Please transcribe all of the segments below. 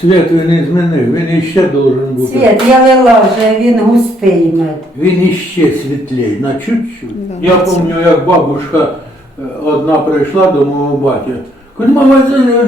цвіт він не змінив, він іще должен бути. Світ, я лила вже, він густий мед. Він іще світлій, на чуть-чуть. Да. Я пам'ятаю, як бабушка е, одна прийшла до мого батя. Каже, мама,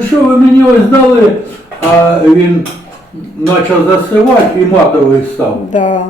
що ви мені ось дали? А він почав засивати і матовий став. Да.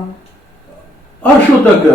А що таке?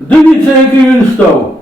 Дивіться, який він став.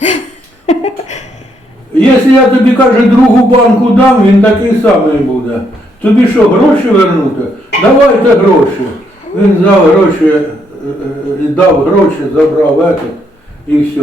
Якщо я тобі каже, другу банку дам, він такий самий буде. Тобі що, гроші вернути? Давайте гроші. Він взяв гроші, е, е, і дав гроші, забрав это, і все.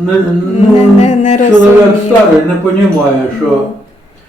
Не, ну, Не- не- не чоловік старий не розуміє, що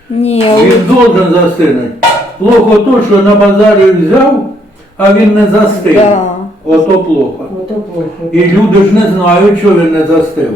Ні, він должен застинути. Плохо то, що на базарі взяв, а він не застиг. Да. Ото плохо. Ото плохо. І люди ж не знають, що він не застив.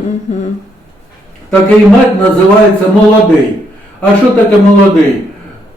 Такий мед називається молодий. А що таке молодий?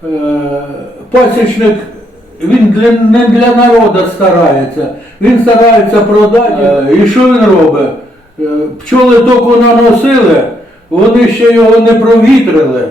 Е, пасічник, він для, не для народу старається. Він старається продати. Е, і що він робить? Е, пчоли тільки наносили, вони ще його не провітрили.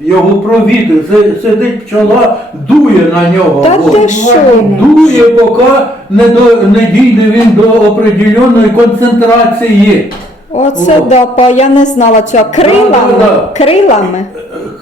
Його провітрили. Сидить пчола, дує на нього. Та ти що? Дує, поки не, до, не дійде він до определеної концентрації. Оце О. да, па, я не знала цього. Крилами? Да, да, да. Крилами?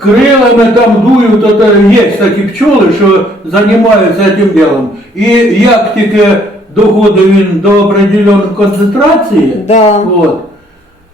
Крилами там дують, то є такі пчоли, що займаються цим ділом. І як тільки доходить він до определеної концентрації, Да. от,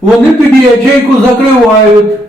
вони тоді ячейку закривають.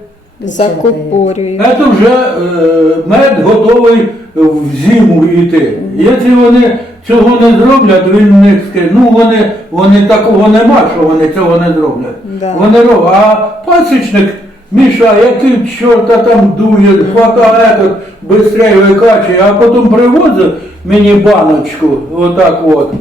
Закупорюю. Це вже е, мед готовий в зиму йти. Якщо вони цього не зроблять, він не скаже, ну вони, вони такого нема, що вони цього не зроблять. Да. Вони роблять. А пасічник мішає, який чорта там дує, хватає этот, бистрее викачує, а потім привозить мені баночку, отак от.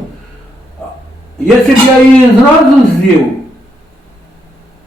Якщо б я її зразу з'їв,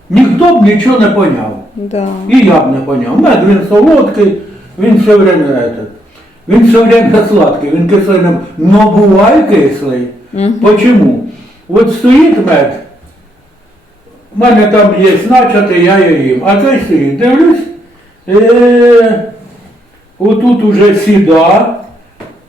ніхто б нічого не поняв. Да. І я б не поняв. Мед він солодкий, він все время этот, він все время сладкий, він кислий но буває кислий. Почому? От стоїть мед, у мене там є начатий, я його їм. А цей стоїть, дивлюсь, е, отут уже сіда,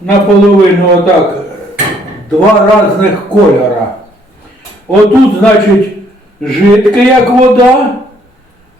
наполовину отак, два різних кольора. Отут, значить, жидкий, як вода,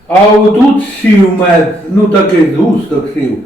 а отут сів мед, ну такий згусток сів.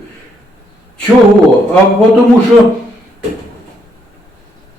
Чого? А тому що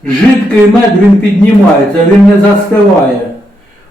жидкий мед він піднімається, він не застиває,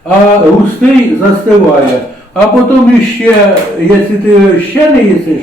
а густий застиває. А потім іще, якщо ти ще не їсиш,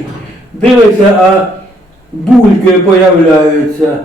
дивися, а бульки появляються,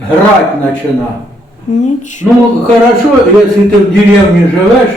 грать почина. Нічого. Ну, хорошо, если ты в деревне живешь,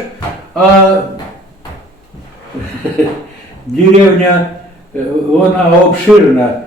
а деревня, вона обширна.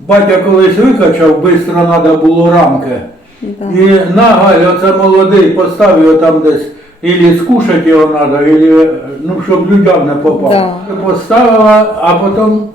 Батя колись викачав, швидко треба було рамки. І нагаль, оце молодий, поставив його там десь, ілі скушати його треба, ілі, ну, щоб людям не попав. Да. Поставила, а потім,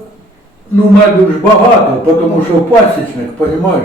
ну, меду ж багато, тому що пасічник, розумієш?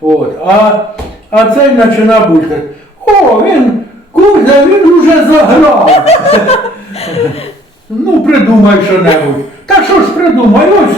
От. А, а цей починає бути. О, він, Кузя, він уже заграв. ну, придумай що-небудь. Та що ж придумай? Ось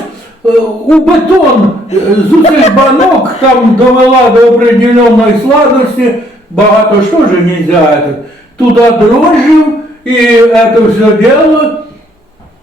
у бетон е, з усіх банок там довела до определенної сладості, багато що ж нельзя. это. Туди дрожжів і це все діло.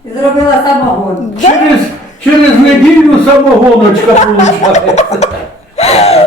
І зробила самогон. Через, через неділю самогоночка виходить.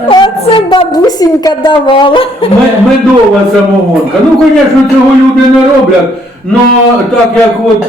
Оце бабусінька давала. Медова самогонка. Ну, звісно, цього люди не роблять, але так як от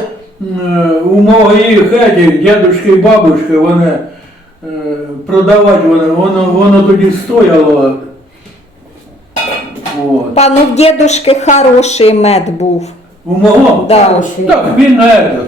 у моїх хатів, дядушки і бабушки, вони е, продавати вони, воно, воно тоді стояло. От. Пану в дідушки хороший мед був. У мого? Да. Хороший. Так, він не этот.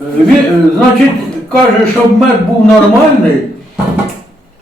Він, е, значить, каже, щоб мед був нормальний,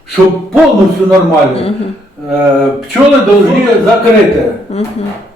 щоб повністю нормальний, е, пчоли повинні закрити.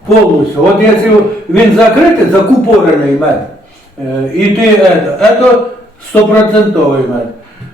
Повністю. От якщо він закритий, закупорений мед, е, і ти это, это стопроцентовий мед.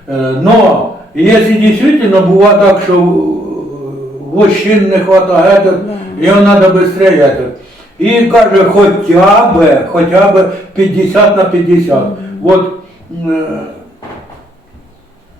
Е, Но якщо дійсно буває так, що вощин не хватає, этот, його треба швидше. этот. І каже, хоча б, хоча б 50 на 50. От е,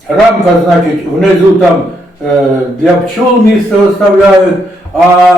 рамка, значить, внизу там е, для пчол місце оставляють, а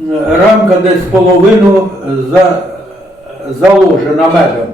е, рамка десь половину за, заложена медом.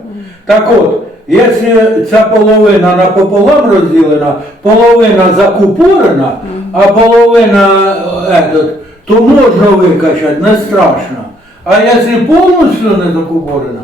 Так от, якщо ця половина напополам розділена, половина закупорена, а половина е, этот, то можна викачати, не страшно. А якщо повністю не закупорена,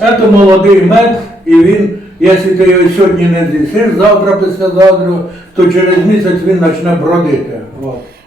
це молодий мед, і він, якщо ти його сьогодні не з'їсиш, завтра, післязавтра, то через місяць він почне бродити.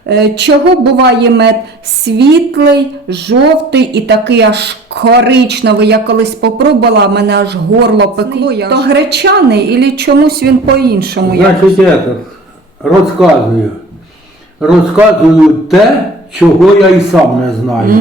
Е, Чого буває мед світлий, жовтий і такий аж коричневий. Я колись попробувала, а мене аж горло пекло. Я то гречаний, і чомусь він по-іншому. Значить, этот, розказую. Розказую те, чого я і сам не знаю.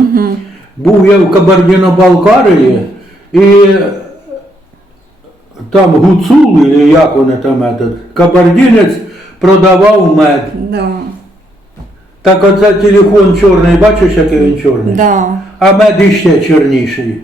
Був я в Кабардино-Балкарії, і там гуцул, як вони там этот, кабардинець продавав мед. Да, Так оце телефон чорний, бачиш, який він чорний? да. а мед іще чорніший.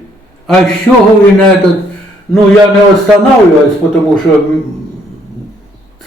А з чого він этот, ну я не останавливаюсь, тому що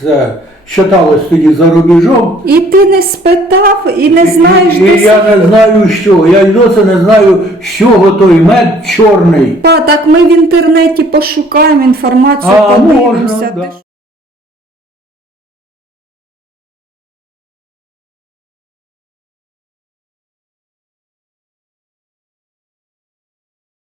це считалось тоді за рубежом. І ти не спитав, і не знаєш, і, і я не знаю що. Я й досі не знаю, з чого той мед чорний. Па, Так ми в інтернеті пошукаємо інформацію, А, подивимося. можна, да.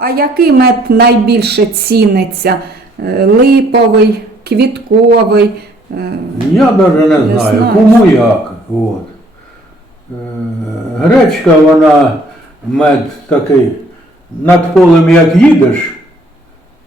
А який мед найбільше ціниться? Е, Липовий, квітковий. е, Я навіть не знаю. кому як. От. Е, Гречка, вона мед такий, над полем як їдеш,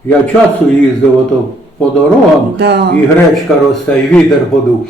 я часу їздив ото по дорогам, Да. і гречка росте, і вітер подув.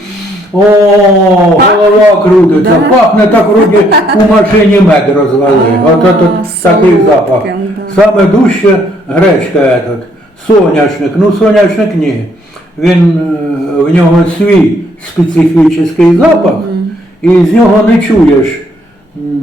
О, голова крутиться, Да. пахне так вроді у машині мед розвели. А, От тут такий солодким, запах. да. Саме дужче гречка этот, соняшник. Ну, соняшник ні. Він, е, в нього свій специфічний запах, і з нього не чуєш м,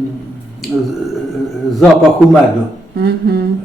з- запаху меду.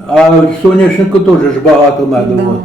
А в соняшнику теж ж багато меду. От.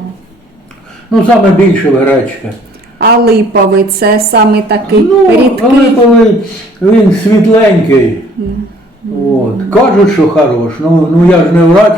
Ну, саме більше гречка. А липовий це саме такий Ну, рідкий. липовий, він світленький. От. Кажуть, що хорош. Ну, ну я ж не врач,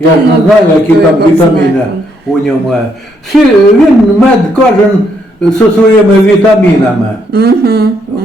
я ж не Ну, знаю, які хто там вітаміни у ньому. Всі, він мед кожен зі своїми вітамінами.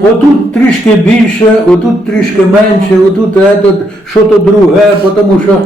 Отут трішки більше, отут трішки менше, отут этот, що-то друге, тому що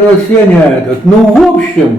рослиння этот. Ну, в общем,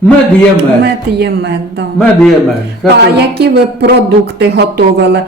мед є мед. Мед є мед, да. Мед є мед. А то- які ви продукти готували?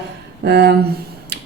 Е,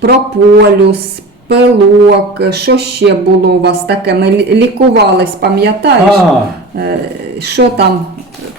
прополюс, пилок, що ще було у вас таке? Ми лі- лікувались, пам'ятаєш? А, Е, що там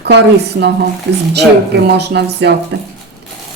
корисного з бджілки Е. можна взяти?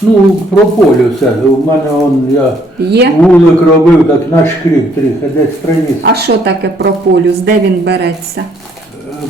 ну, про полю це. У мене он, я Є? вулик робив, так наш крик трохи десь приніс. А що таке прополюс? Де він береться?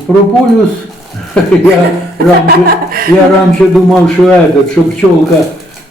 Прополюс, я раніше, я раніше думав, що этот, що пчелка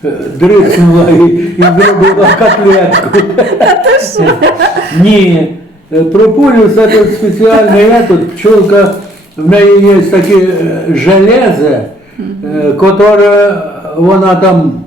е, дриснула і, і зробила котлетку. Ні. Е, Прополюс це спеціальний этот, пчелка, в неї є таке е, железо, е, которое вона там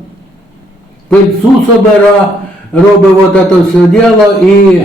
пильцу собира, робить вот это все дело і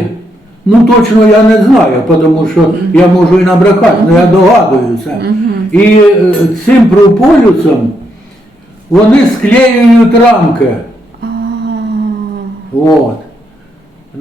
ну точно я не знаю, тому що я можу і набрехати, але я догадуюся. І е, цим прополюсом вони склеюють рамки. От.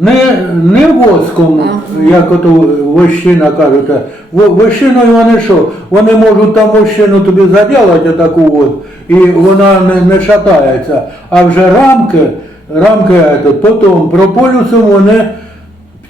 Не, не воском, як ото вощина кажуть. Вощиною вони що? Вони можуть там вощину тобі заділати таку от, і вона не, не шатається. А вже рамки, рамки потім прополюсом вони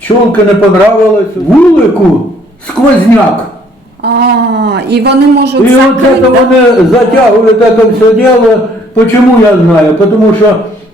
пчолки не понравилось. Вулику сквозняк. а, і вони можуть І от закрити. вони затягують це все діло. Почему я знаю? Тому що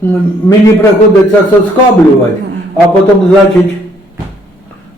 м, мені приходиться соскаблювати, а потім, значить,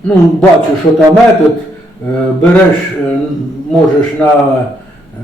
ну, бачу, що там этот, е, береш, е, можеш на,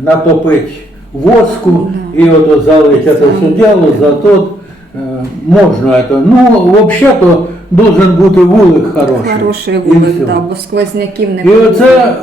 натопити воску і ото залить це все діло, за тот е, можна это. Ну, взагалі-то должен бути вулик хороший. Хороший вулик, да, бо сквозняків не І оце, е,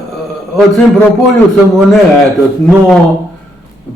оцим прополюсом вони этот, но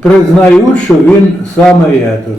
признають, що він саме этот,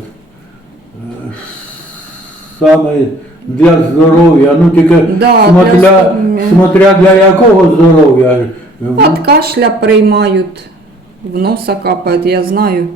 е, саме для здоров'я. Ну тільки Да, смотря, для- смотря для якого здоров'я. От кашля приймають, в носа капають, я знаю.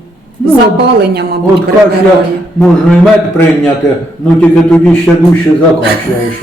Ну, Запалення, мабуть, От кашля прибирає. можна і мед прийняти, ну тільки тоді ще дужче закашляєш.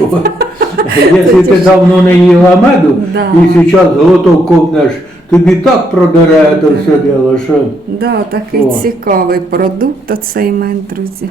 Якщо ти давно не їла меду Да. і зараз глоток ковнеш, тобі так продере це все діло, що Да, такий О. цікавий продукт оцей мед, друзі.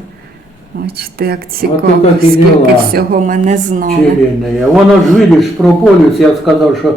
Бачите, як цікаво, такі скільки діла. всього ми не знали. є. Воно ж видиш, прополіс, я сказав, що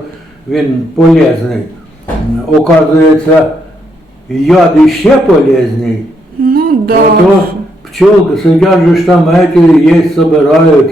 він полезний. Оказується, яд іще полезний. Ну да. Ото пчелки сидять же ж там эти есть, собирають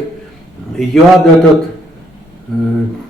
яд этот, е,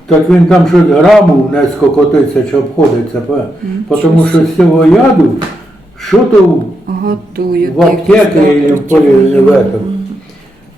так він там щось граму несколько тисяч обходиться, по- тому що з цього яду, що то в- Готують. в аптеці якісь, да, і в полі в противоядні. этом,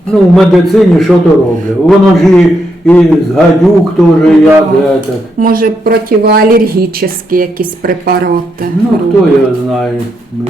ну, в медицині що то роблять. Воно ж і, і з гадюк теж яд этот. Може противоалергічні якісь препарати. Ну, хто я знає.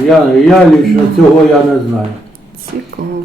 Я, я лично цього я не знаю. Цікаво.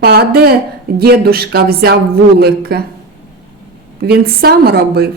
А де дідушка взяв вулики? Він сам робив?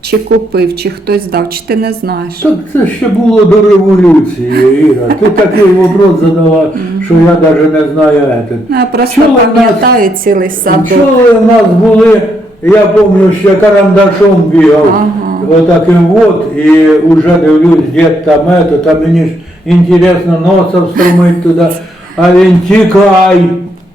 Чи купив, чи хтось дав, чи ти не знаєш? Так це ще було до революції, Іра. Ти такий вопрос задала, що я навіть не знаю. Ну, Я просто пам'ятаю цілий садок. Пчоли в нас були, я пам'ятаю, ще карандашом бігав. Ага. Отаким от, і вже дивлюсь, дід там ето, там мені ж інтересно носа встромить туди. А він тікай,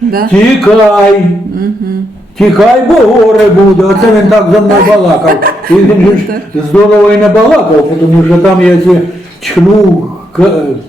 Да? тікай. Угу. Тікай, бо горе буде. Оце він так за мною балакав. І він же ж здорово і не балакав, тому що там я ці чхнув,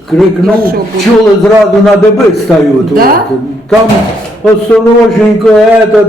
крикнув, пчоли зразу на деби стають. Да? Там осторожненько этот,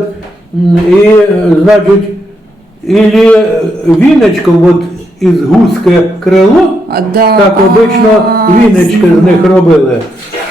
і, значить, ілі віночком от із гузьке крило, А, да. так обично віночки з них робили,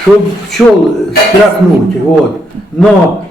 щоб пчол стряхнути. От. Но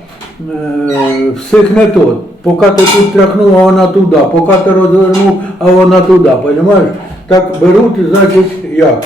е, всіх не то. Поки ти тут тряхнув, а вона туди, поки ти розвернув, а вона туди, розумієш? Так беруть, значить, як?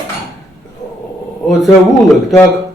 Оце вулик, так?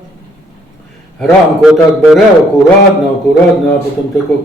Грамко так бере, акуратно, акуратно, а потім тако.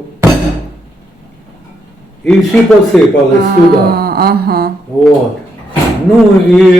І всі посипались туди. Ага. Вот. Ну і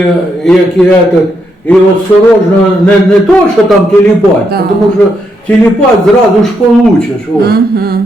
як і этот, і осторожно, не, не то, що там телепать, Да. тому що телепать зразу ж получиш. От.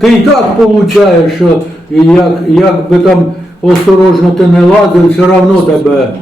Ти і так получаєш, що як, як би там осторожно ти не лазив, все одно тебе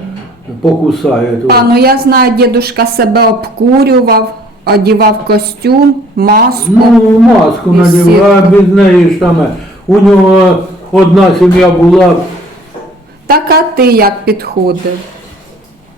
покусає. А, ну я знаю, дідушка себе обкурював, одівав костюм, маску. Ну, маску І надівав, а без неї ж там. У нього одна сім'я була, Так а ти як підходив?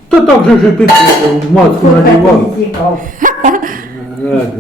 то так же ж і підходив, маску надівав. Знаєте.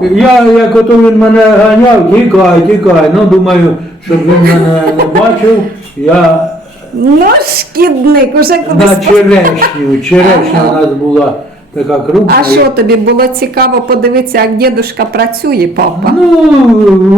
Я, як ото він мене ганяв, тікай, тікай. Ну, думаю, щоб він мене не бачив, я Ну, шкідник, уже на кудись. черешню. Черешня у нас була така крупна. А що тобі було цікаво подивитися, як дідушка працює, папа? Ну,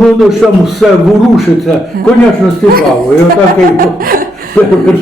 воно ж там все ворушиться. Звісно, цікаво. Я перший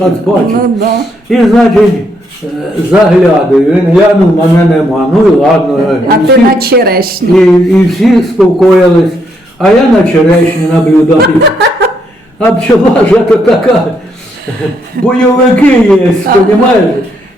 раз бачив. Ну да. І, значить, заглядаю, він глянув, мене нема. Ну і ладно. А І ти всі- на черешні. І, і всі спокоїлись, а я на черешні наблюдаю. А пчела ж це така, бойовики є, розумієш?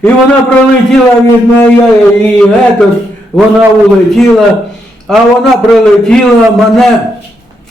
І вона пролетіла від мене, і этот, вона улетіла, а вона прилетіла, мене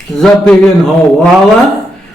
запеленгувала,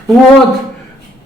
от,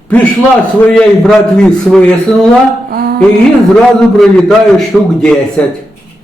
пішла своєї братві свиснула, і їй зразу прилітає штук 10.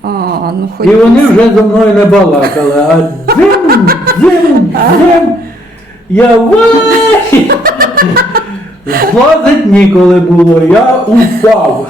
А, ну хоч. І вони вже зі мною не балакали, а дзим, дзим, дзим. Я вай! Злазить ніколи було, я упав.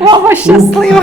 Мама щаслива.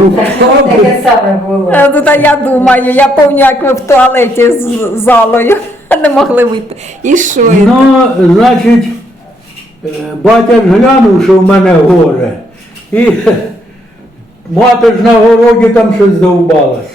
Упав. Таке саме було. Е, Ну, та я думаю, я пам'ятаю, як ви в туалеті з залою не могли вийти. І що? Ну, значить, батя ж глянув, що в мене горе. І мати ж на городі там щось довбалась.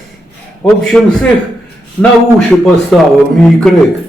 В общем, всіх на уші поставив мій крик.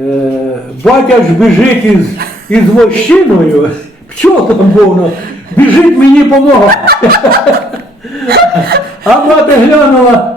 Е, Батя ж біжить із, із вощиною, Що там повно? Біжить мені помогати. А мати глянула,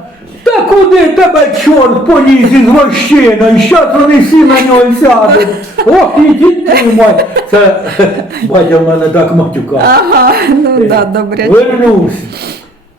та куди тебе чорт поніс із вощиною? Щас вони всі на нього сядуть. Ох, і твою мать. Це батя в мене так матюка. Ага, ну да, добре. Вернувся.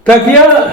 Так я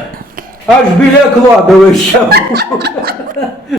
аж біля кладовища. був.